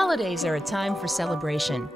Holidays are a time for celebration.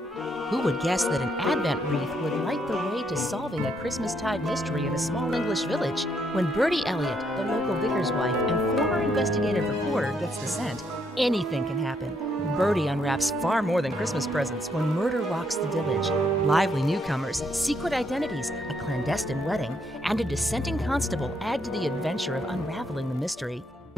Who would guess that an Advent wreath would light the way to solving a Christmastide mystery in a small English village? When Berdie Elliott, the local vicar's wife and former investigative reporter, gets the scent, anything can happen. Berdie unwraps far more than Christmas presents when murder rocks the village. Lively newcomers, secret identities, a clandestine wedding, and a dissenting constable add to the adventure of unraveling the mystery.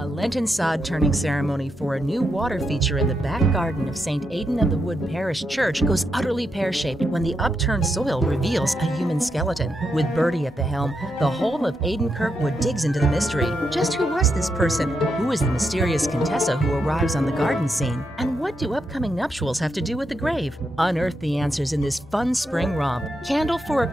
A Lenten sod turning ceremony for a new water feature in the back garden of St. Aidan of the Wood Parish Church goes utterly pear shaped when the upturned soil reveals a human skeleton. With Berdie at the helm, the whole of Aidan Kirkwood digs into the mystery. Just who was this person? Who is the mysterious Contessa who arrives on the garden scene? And what do upcoming nuptials have to do with the grave? Unearth the answers in this fun spring romp. Candle for a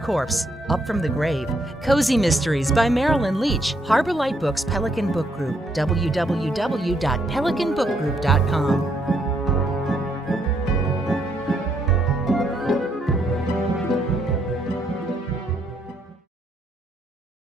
Corpse, Up from the Grave, Cozy Mysteries by Marilyn Leach, Harbourlight Books Pelican Book Group, www.pelicanbookgroup.com.